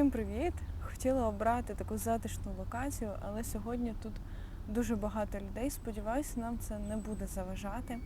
Всім привіт! Хотіла обрати таку затишну локацію, але сьогодні тут дуже багато людей. Сподіваюся, нам це не буде заважати.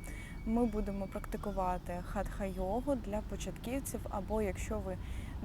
Ми будемо практикувати хатха-йогу для початківців, або якщо ви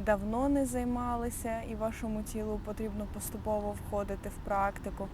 давно не займалися і вашому тілу потрібно поступово входити в практику.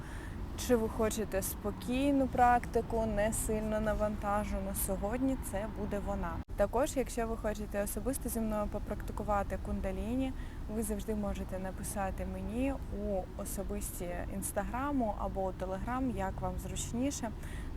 Чи ви хочете спокійну практику, не сильно навантажену, сьогодні це буде вона. Також, якщо ви хочете особисто зі мною попрактикувати кундаліні, ви завжди можете написати мені у особисті інстаграму або у телеграм, як вам зручніше,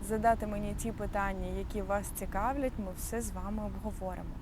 задати мені ті питання, які вас цікавлять, ми все з вами обговоримо.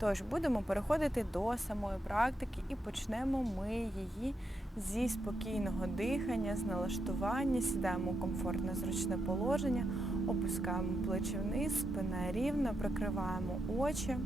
Тож будемо переходити до самої практики і почнемо ми її зі спокійного дихання, з налаштування, сідаємо у комфортне зручне положення, опускаємо плечі вниз, спина рівна, прикриваємо очі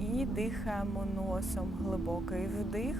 і дихаємо носом. Глибокий вдих.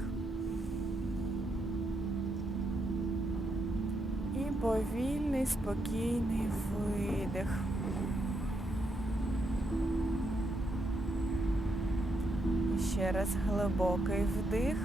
І повільний, спокійний видих. І ще раз глибокий вдих.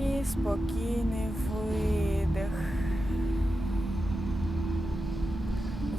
І спокійний видих.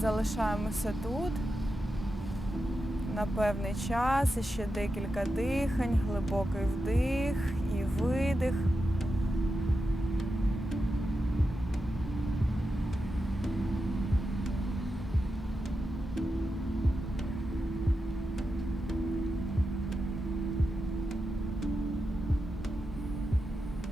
Залишаємося тут на певний час, і ще декілька дихань, глибокий вдих і видих.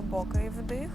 Глибокий вдих.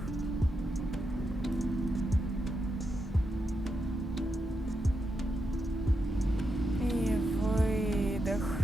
І видих.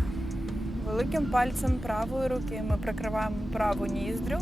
Великим пальцем правої руки ми прикриваємо праву ніздрю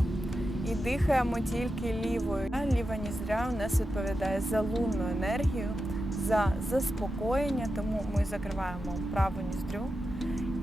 і дихаємо тільки лівою. Ліва ніздря у нас відповідає за лунну енергію, за заспокоєння, тому ми закриваємо праву ніздрю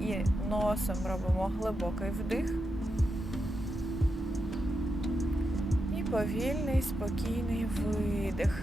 і носом робимо глибокий вдих. Повільний, спокійний видих.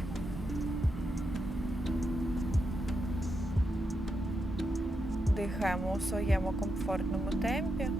Дихаємо у своєму комфортному темпі.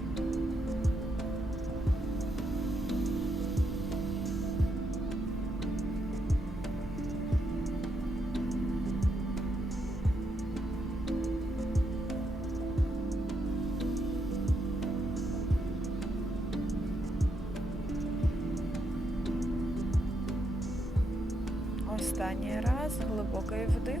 Останній раз глибокий вдих.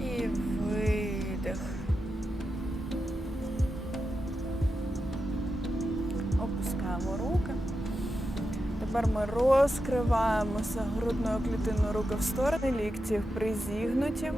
І видих. Опускаємо руки. Тепер ми розкриваємося грудною клітиною руки в сторони, лікті призігнуті,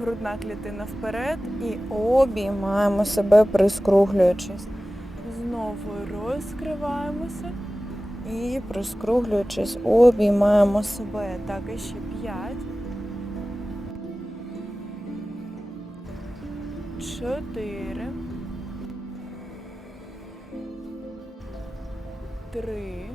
грудна клітина вперед і обіймаємо себе, прискруглюючись. Знову розкриваємося і прискруглюючись, обіймаємо себе. Так, і ще п'ять. Чотири. Три.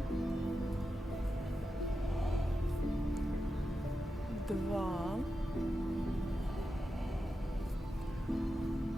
Два.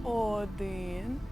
Один.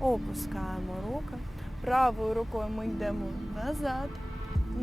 Опускаємо руки. Правою рукою ми йдемо назад.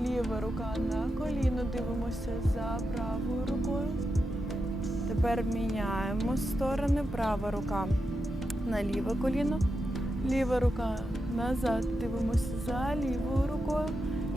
Ліва рука на коліно, дивимося за правою рукою. Тепер міняємо сторони. Права рука на ліве коліно, ліва рука Назад дивимося за лівою рукою.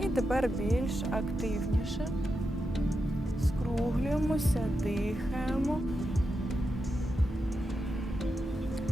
І тепер більш активніше. Скруглюємося, дихаємо.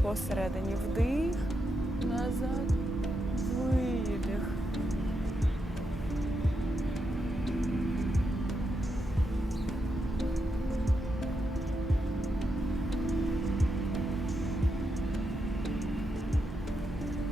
Посередині вдих, назад, видих.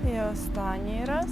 І останній раз.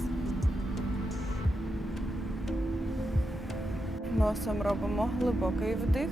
Носом робимо глибокий вдих.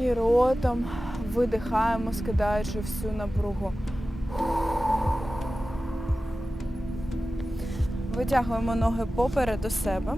І ротом видихаємо, скидаючи всю напругу. Витягуємо ноги попереду себе,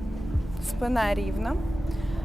спина рівна,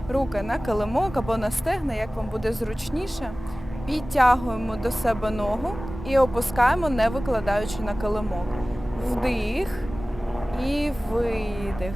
руки на килимок або на стегна, як вам буде зручніше. Підтягуємо до себе ногу і опускаємо, не викладаючи на килимок. Вдих і видих.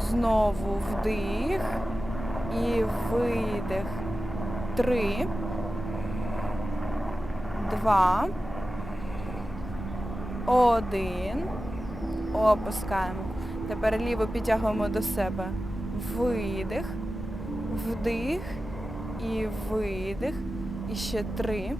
Знову вдих і видих. Три. Два. Один. Опускаємо. Тепер ліво підтягуємо до себе. Видих. Вдих і видих. І ще три.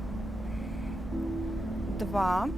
Два.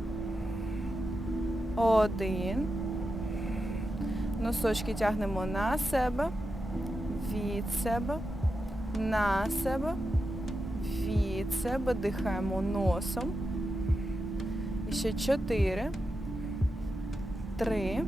Один. Носочки тягнемо на себе, від себе, на себе, від себе. Дихаємо носом. І ще чотири. Три.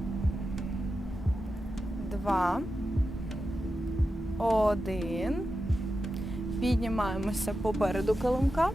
Два. Один. Піднімаємося попереду килимка.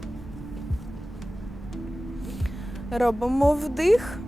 Робимо вдих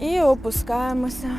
і опускаємося.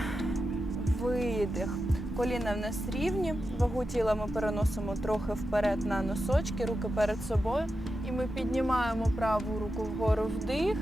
Видих. Коліна в нас рівні, вагу тіла ми переносимо трохи вперед на носочки, руки перед собою. І ми піднімаємо праву руку вгору вдих,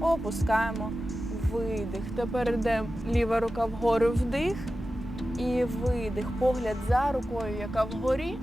опускаємо видих. Тепер йде ліва рука вгору вдих і видих. Погляд за рукою, яка вгорі.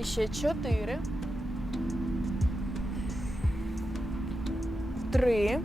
І ще чотири. Три.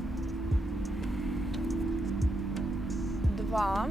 Два.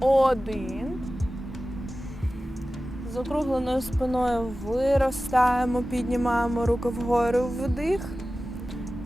Один. З округленою спиною виростаємо, піднімаємо руки вгору вдих.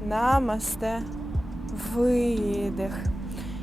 Намасте. Видих.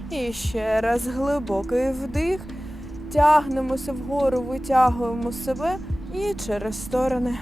І ще раз глибокий вдих. Тягнемося вгору, витягуємо себе і через сторони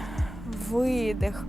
видих.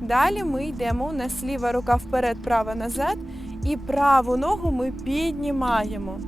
Далі ми йдемо, у нас ліва рука вперед, права назад. І праву ногу ми піднімаємо.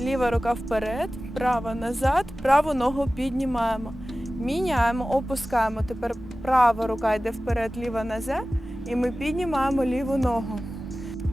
Ліва рука вперед, права назад, праву ногу піднімаємо. Міняємо, опускаємо. Тепер права рука йде вперед, ліва назад. І ми піднімаємо ліву ногу.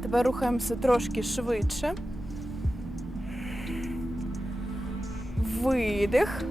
Тепер рухаємося трошки швидше. Видих.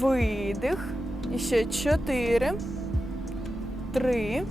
Видих. І ще чотири. Три.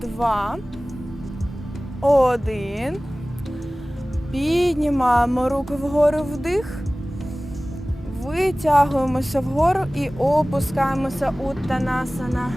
Два. Один. Піднімаємо руки вгору вдих. Витягуємося вгору і опускаємося у танасана.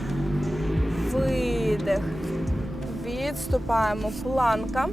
Видих. Відступаємо планка.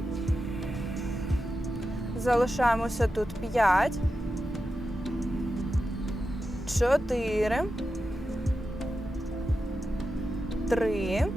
Залишаємося тут 5. 4. 3.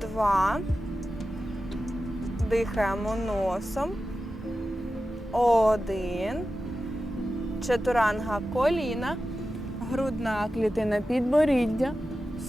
2. Дихаємо носом. Один. Чатуранга коліна. Грудна клітина підборіддя.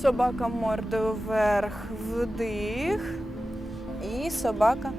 Собака мордою вверх, вдих. І собака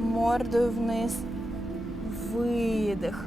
мордою вниз. Видих.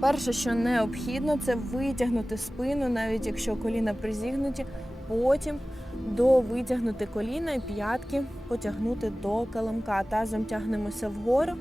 Перше, що необхідно, це витягнути спину, навіть якщо коліна призігнуті, потім до витягнути коліна і п'ятки потягнути до килимка. Тазом тягнемося вгору,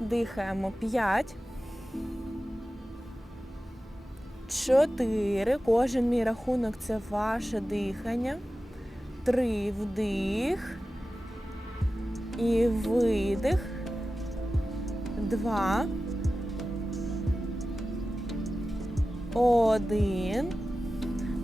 дихаємо 5. Чотири. Кожен мій рахунок це ваше дихання. Три вдих. І видих. Два. Один.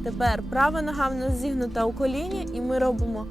Тепер права нога в нас зігнута у коліні, і ми робимо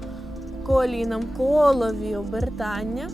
коліном колові обертання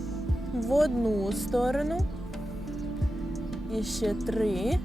в одну сторону. І ще три.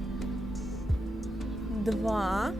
Два.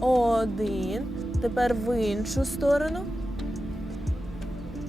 Один. Тепер в іншу сторону.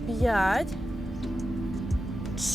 П'ять.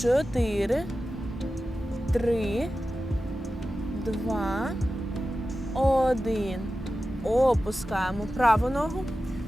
Чотири. Три. Два. Один. Опускаємо праву ногу.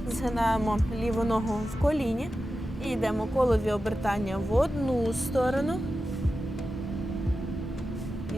Згинаємо ліву ногу в коліні. І йдемо колові обертання в одну сторону.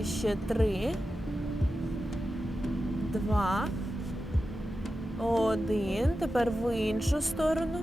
І ще три. Два. Один. Тепер в іншу сторону.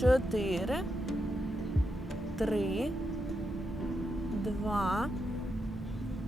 Чотири. Три. Два.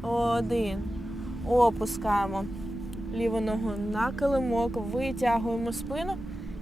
Один. Опускаємо ліву ногу на килимок, витягуємо спину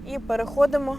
і переходимо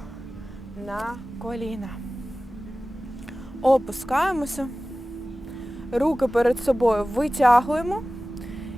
на коліна. Опускаємося. Руки перед собою витягуємо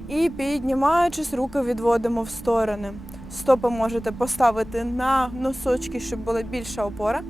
і піднімаючись, руки відводимо в сторони. Стопи можете поставити на носочки, щоб була більша опора.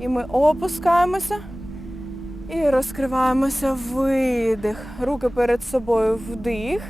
І ми опускаємося і розкриваємося видих. Руки перед собою вдих.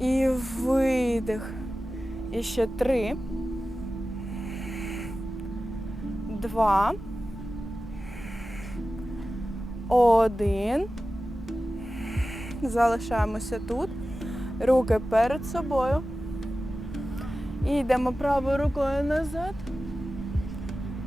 І видих. І ще три. Два. Один. Залишаємося тут. Руки перед собою. І йдемо правою рукою назад.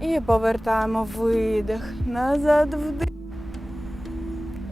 І повертаємо видих. Назад вдих.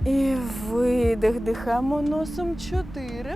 І видих. Дихаємо носом. Чотири.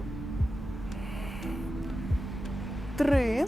Три.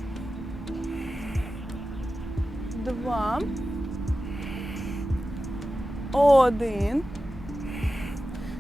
Два. Один.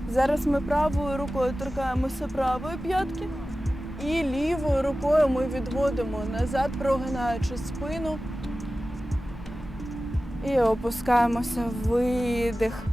Зараз ми правою рукою торкаємося правої п'ятки. І лівою рукою ми відводимо назад, прогинаючи спину. І опускаємося видих.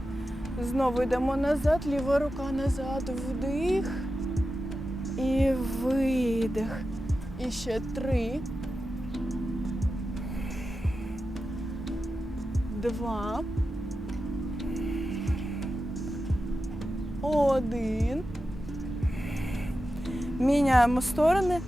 Знову йдемо назад, ліва рука назад, вдих. І видих. І ще три. Два. Один. Міняємо сторони.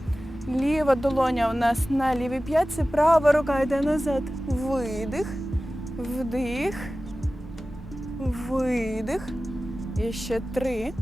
Ліва долоня у нас на лівій п'ятці, права рука йде назад. Видих, вдих, видих. І ще три.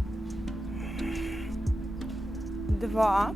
Два.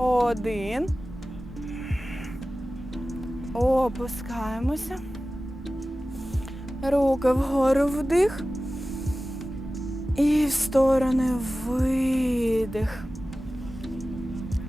Один. Опускаємося. Руки вгору вдих. І в сторони видих.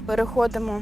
Переходимо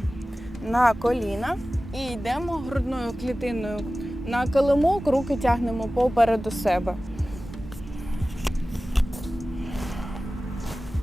на коліна і йдемо грудною клітиною на килимок, руки тягнемо попереду себе.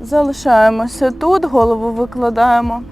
Залишаємося тут, голову викладаємо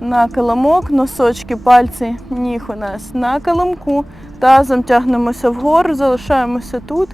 на килимок, носочки, пальці, ніг у нас на килимку. Тазом тягнемося вгору, залишаємося тут.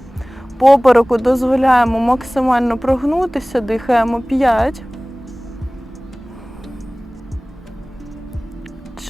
Попереку дозволяємо максимально прогнутися, дихаємо 5.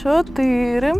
4.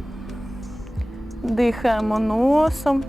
Дихаємо носом.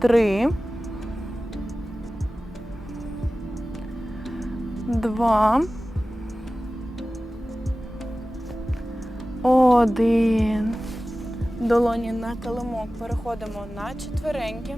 3. 2. Один. Долоні на килимок. Переходимо на четвереньки.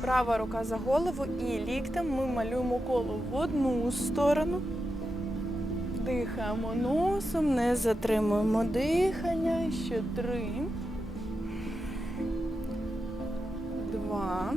Права рука за голову і ліктем ми малюємо коло в одну сторону. Дихаємо носом, не затримуємо дихання. Ще три. Два.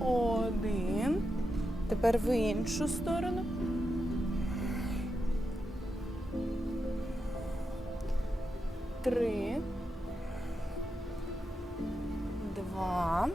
Один. Тепер в іншу сторону. Три. Два.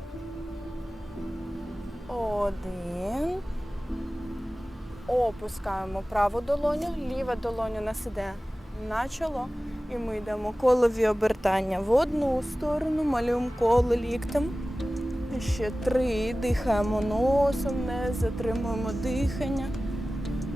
Один. Опускаємо праву долоню, ліва долоня нас іде на чоло. І ми йдемо колові обертання в одну сторону, малюємо коло ліктем. Ще три. Дихаємо носом, не затримуємо дихання.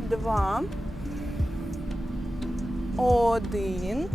Два. Один.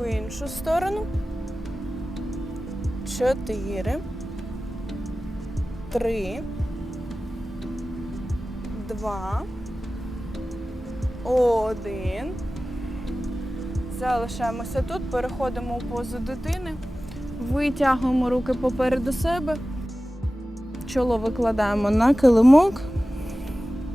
В іншу сторону. Чотири. Три. Два. Один. Залишаємося тут, переходимо у позу дитини. Витягуємо руки попереду себе. Чоло викладаємо на килимок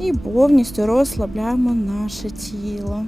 і повністю розслабляємо наше тіло.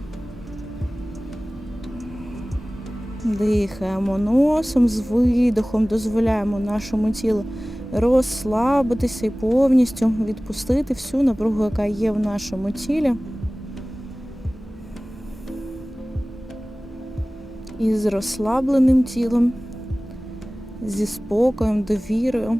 Дихаємо носом з видохом, дозволяємо нашому тілу розслабитися і повністю відпустити всю напругу, яка є в нашому тілі. І з розслабленим тілом, зі спокоєм, довірою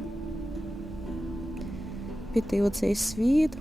піти у цей світ,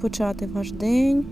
почати ваш день,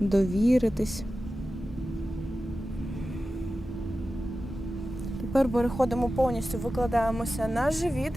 довіритись. Тепер переходимо повністю, викладаємося на живіт,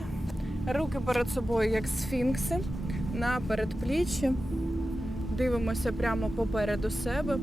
руки перед собою, як сфінкси, на передпліччі. Дивимося прямо попереду себе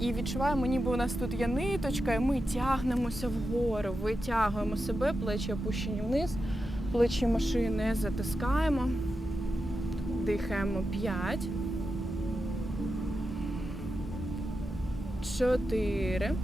і відчуваємо, ніби у нас тут є ниточка, і ми тягнемося вгору, витягуємо себе, плечі опущені вниз, плечі машини затискаємо. Дихаємо 5. 4.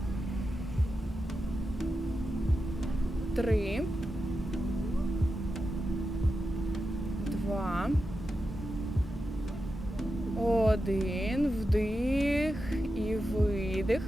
Три. Два. Один. Вдих і видих.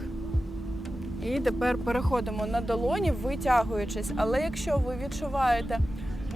І тепер переходимо на долоні, витягуючись. Але якщо ви відчуваєте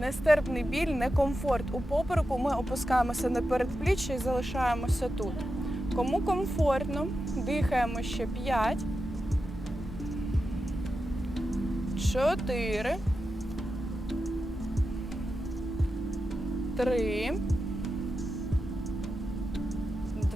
нестерпний біль, некомфорт у попереку, ми опускаємося на передпліччя і залишаємося тут. Кому комфортно, дихаємо ще 5. 4. 3.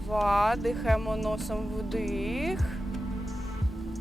2. Дихаємо носом вдих.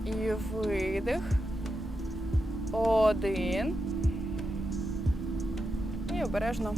І видих. Один. І обережно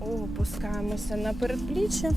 опускаємося на передпліччя.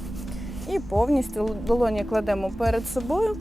І повністю долоні кладемо перед собою.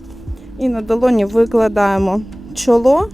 І на долоні викладаємо чоло,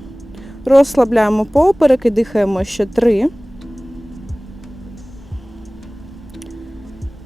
розслабляємо поперек і дихаємо ще три.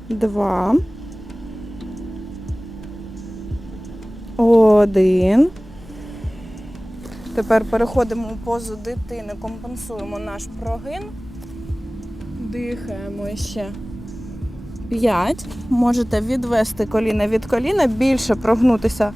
Два. Один. Тепер переходимо у позу дитини, компенсуємо наш прогин. Дихаємо ще 5. Можете відвести коліна від коліна, більше прогнутися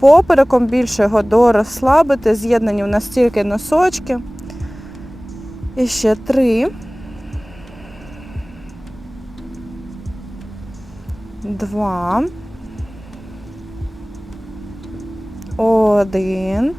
попереком, більше його дорозслабити. З'єднані у нас тільки носочки. І ще 3. 2. Один.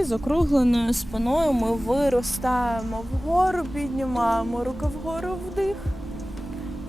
І з округленою спиною ми виростаємо вгору, піднімаємо руки вгору вдих.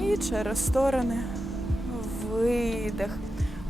І через сторони видих.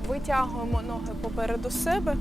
Витягуємо ноги попереду себе.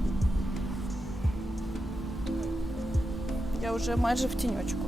Я вже майже в тіньочку.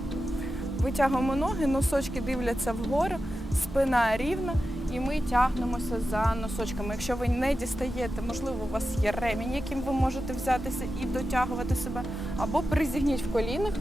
Витягуємо ноги, носочки дивляться вгору, спина рівна, і ми тягнемося за носочками. Якщо ви не дістаєте, можливо, у вас є ремінь, яким ви можете взятися і дотягувати себе, або призігніть в колінах,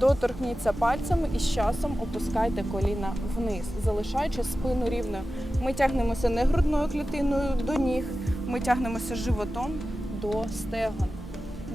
доторкніться пальцями і з часом опускайте коліна вниз, залишаючи спину рівною. Ми тягнемося не грудною клітиною до ніг, ми тягнемося животом до стегон.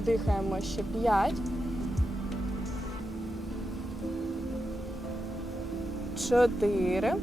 Дихаємо ще 5. Чотири.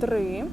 Три.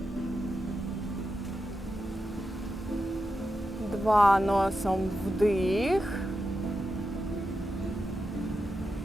Два носом вдих.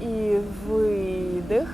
І видих.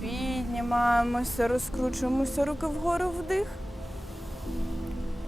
Піднімаємося, розкручуємося руки вгору вдих.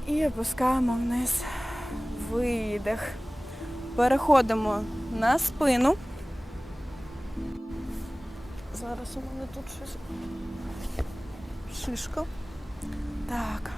І опускаємо вниз. Видих. Переходимо на спину. Зараз у мене тут щось шишка. Так.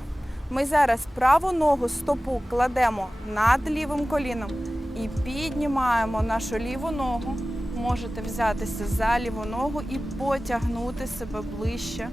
Ми зараз праву ногу стопу кладемо над лівим коліном і піднімаємо нашу ліву ногу. Можете взятися за ліву ногу і потягнути себе ближче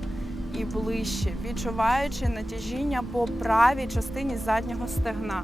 і ближче, відчуваючи натяжіння по правій частині заднього стегна.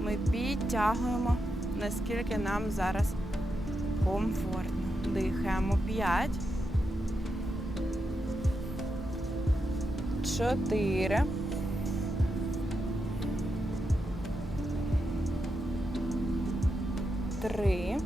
Ми підтягуємо, наскільки нам зараз комфортно. Дихаємо 5. 4. Три.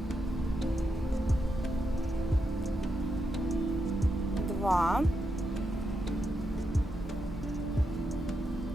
Два.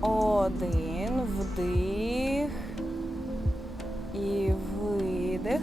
Один. Вдих. І видих.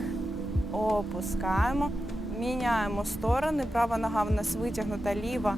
Опускаємо. Міняємо сторони. Права нога в нас витягнута, ліва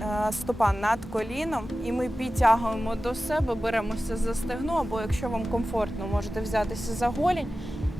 е, стопа над коліном. І ми підтягуємо до себе, беремося за стегно, або якщо вам комфортно, можете взятися за голінь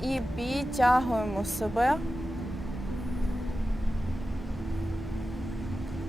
і підтягуємо себе,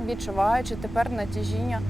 відчуваючи тепер натяжіння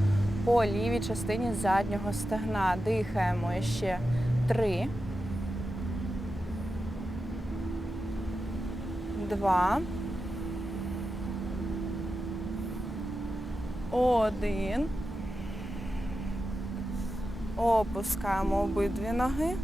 по лівій частині заднього стегна. Дихаємо ще три. Два. Один. Опускаємо обидві ноги.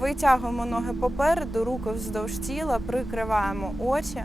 Витягуємо ноги попереду, руки вздовж тіла, прикриваємо очі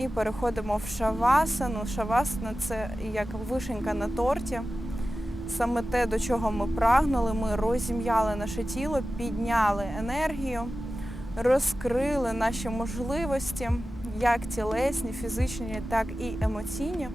і переходимо в шавасану. Шавасана це як вишенька на торті. Саме те, до чого ми прагнули, ми розім'яли наше тіло, підняли енергію, розкрили наші можливості, як тілесні, фізичні, так і емоційні.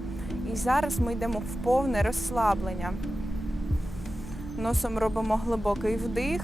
І зараз ми йдемо в повне розслаблення. Носом робимо глибокий вдих.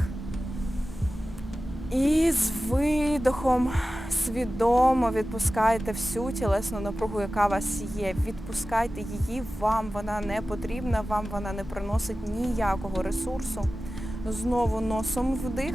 І з видохом свідомо відпускайте всю тілесну напругу, яка у вас є. Відпускайте її вам, вона не потрібна, вам вона не приносить ніякого ресурсу. Знову носом вдих.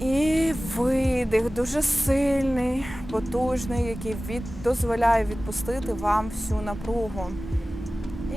І видих дуже сильний, потужний, який від... дозволяє відпустити вам всю напругу.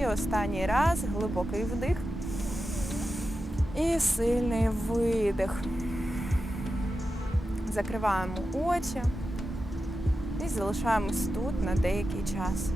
І останній раз глибокий вдих. І сильний видих. Закриваємо очі і залишаємось тут на деякий час.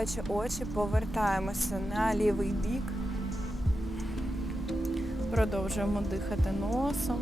Відкриваючи очі, повертаємося на лівий бік. Продовжуємо дихати носом.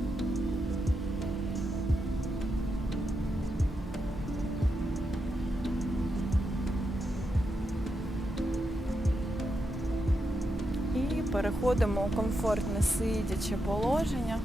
І переходимо у комфортне сидяче положення.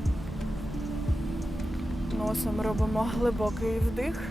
Носом робимо глибокий вдих.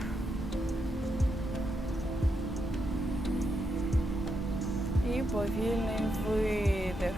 І повільний видих.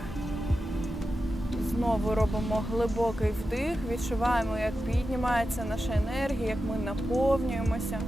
Знову робимо глибокий вдих, відчуваємо, як піднімається наша енергія, як ми наповнюємося.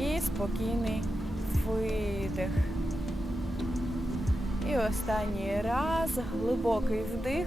І спокійний видих. І останній раз глибокий вдих.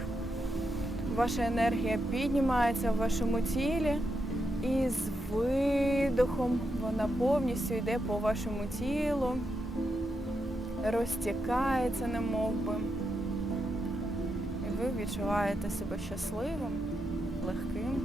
Ваша енергія піднімається в вашому тілі. І з видохом вона повністю йде по вашому тілу розтікається немов би. І ви відчуваєте себе щасливим, легким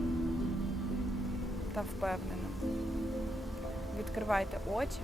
та впевненим. Відкривайте очі.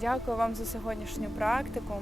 Дякую вам за сьогоднішню практику.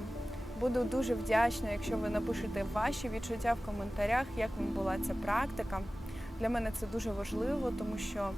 Буду дуже вдячна, якщо ви напишете ваші відчуття в коментарях, як вам була ця практика. Для мене це дуже важливо, тому що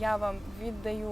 я вам віддаю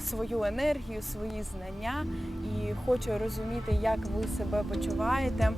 свою енергію, свої знання і хочу розуміти, як ви себе почуваєте.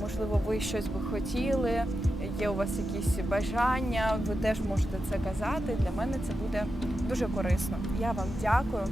Можливо, ви щось би хотіли, є у вас якісь бажання, ви теж можете це казати. Для мене це буде дуже корисно. Я вам дякую.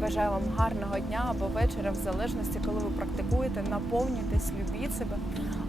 Бажаю вам гарного дня або вечора, в залежності, коли ви практикуєте, наповнюйтесь, любіть себе,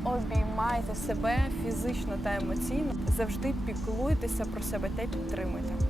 обіймайте себе фізично та емоційно. Завжди піклуйтеся про себе та підтримуйте.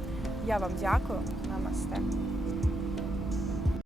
Я вам дякую. Намасте.